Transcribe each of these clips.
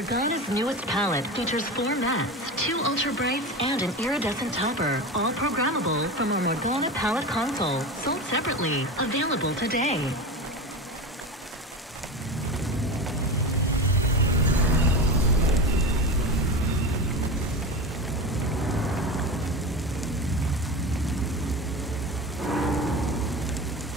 Morgana's newest palette features four mattes, two ultra brights, and an iridescent topper, all programmable from our Morgana palette console, sold separately, available today.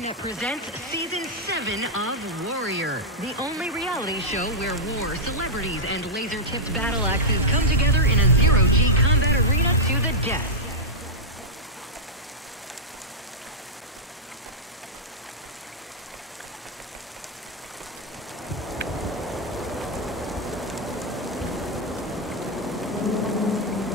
Net presents season seven of Warrior, the only reality show where war, celebrities, and laser-tipped battle axes come together in a zero-G combat arena to the death.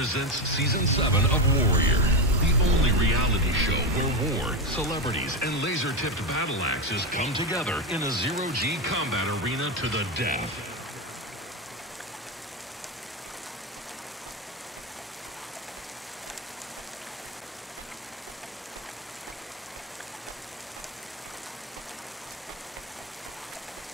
Presents season seven of Warrior, the only reality show where war, celebrities, and laser-tipped battle axes come together in a zero-G combat arena to the death.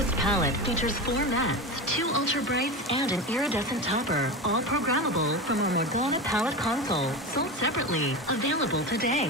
Newest palette features four mattes, two ultra brights, and an iridescent topper, all programmable from our Morgana palette console, sold separately, available today.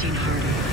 1700.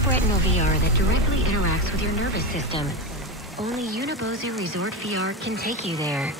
Subretinal VR that directly interacts with your nervous system. Only Unibozu Resort VR can take you there.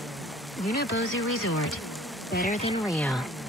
Unibozu Resort. Better than real.